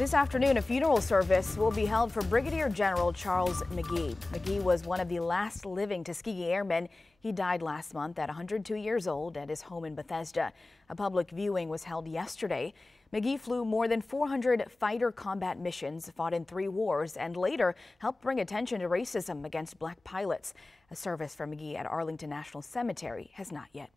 This afternoon, a funeral service will be held for Brigadier General Charles McGee. McGee was one of the last living Tuskegee Airmen. He died last month at 102 years old at his home in Bethesda. A public viewing was held yesterday. McGee flew more than 400 fighter combat missions, fought in three wars, and later helped bring attention to racism against black pilots. A service for McGee at Arlington National Cemetery has not yet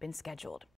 been scheduled.